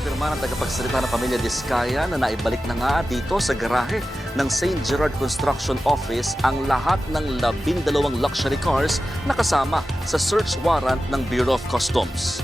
Kinumpirma ng tagapagsalita ng pamilya Diskaya na naibalik na nga dito sa garahe ng St. Gerard Construction Office ang lahat ng labindalawang luxury cars na kasama sa search warrant ng Bureau of Customs.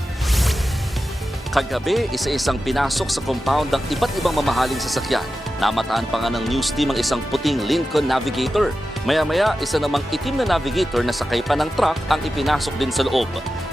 Kagabi, isa-isang pinasok sa compound ang iba't ibang mamahaling sasakyan. Namataan pa nga ng news team ang isang puting Lincoln Navigator. Maya-maya, isa namang itim na Navigator na sakay pa ng truck ang ipinasok din sa loob.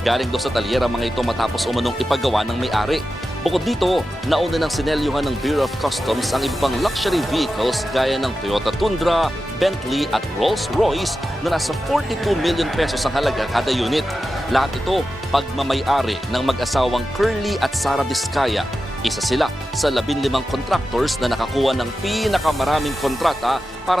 Galing daw sa talyera mga ito matapos umanong ipagawa ng may-ari. Bukod dito, nauna ng sinelyuhan ng Bureau of Customs ang iba pang luxury vehicles gaya ng Toyota Tundra, Bentley at Rolls-Royce na nasa 42 million pesos ang halaga kada unit. Lahat ito pagmamayari ng mag-asawang Curly at Sara Diskaya. Isa sila sa 15 contractors na nakakuha ng pinakamaraming kontrata para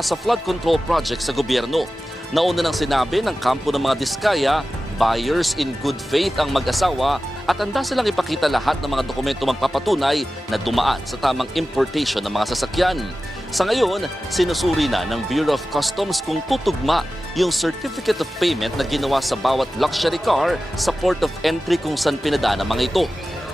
sa flood control project sa gobyerno. Nauna nang sinabi ng kampo ng mga Diskaya, buyers in good faith ang mag-asawa at handa silang ipakita lahat ng mga dokumento magpapatunay na dumaan sa tamang importation ng mga sasakyan. Sa ngayon, sinusuri na ng Bureau of Customs kung tutugma yung certificate of payment na ginawa sa bawat luxury car sa port of entry kung saan pinadaan ang mga ito.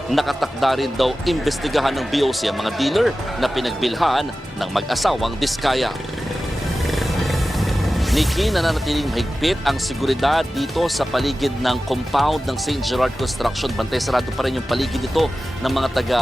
Nakatakda rin daw imbestigahan ng BOC ang mga dealer na pinagbilhan ng mag-asawang Diskaya. Nikki, nananatiling mahigpit ang seguridad dito sa paligid ng compound ng St. Gerard Construction. Bantay sarado pa rin yung paligid dito ng mga taga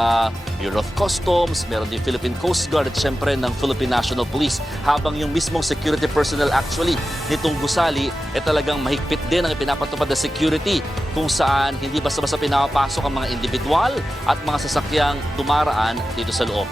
Bureau of Customs, meron din Philippine Coast Guard at syempre ng Philippine National Police. Habang yung mismong security personnel actually nitong gusali, eh talagang mahigpit din ang ipinapatupad na security kung saan hindi basta-basta pinapasok ang mga individual at mga sasakyang dumaraan dito sa loob.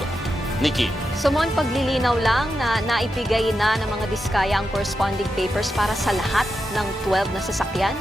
Nikki. Sumon paglilinaw lang na naipigay na ng mga diskaya ang corresponding papers para sa lahat ng 12 na sasakyan.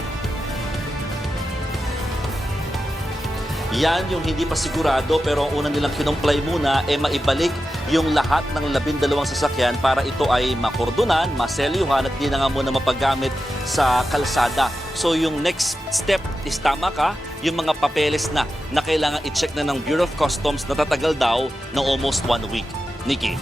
Yan yung hindi pa sigurado pero ang una nilang kinumply muna ay maibalik yung lahat ng labindalawang sasakyan para ito ay makordonan, maselyuhan at di na nga muna mapagamit sa kalsada. So yung next step is tama ka, yung mga papeles na na kailangan i-check na ng Bureau of Customs na tatagal daw ng almost one week. Nikki.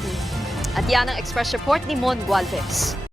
At yan ang express report ni Mon Gualvez.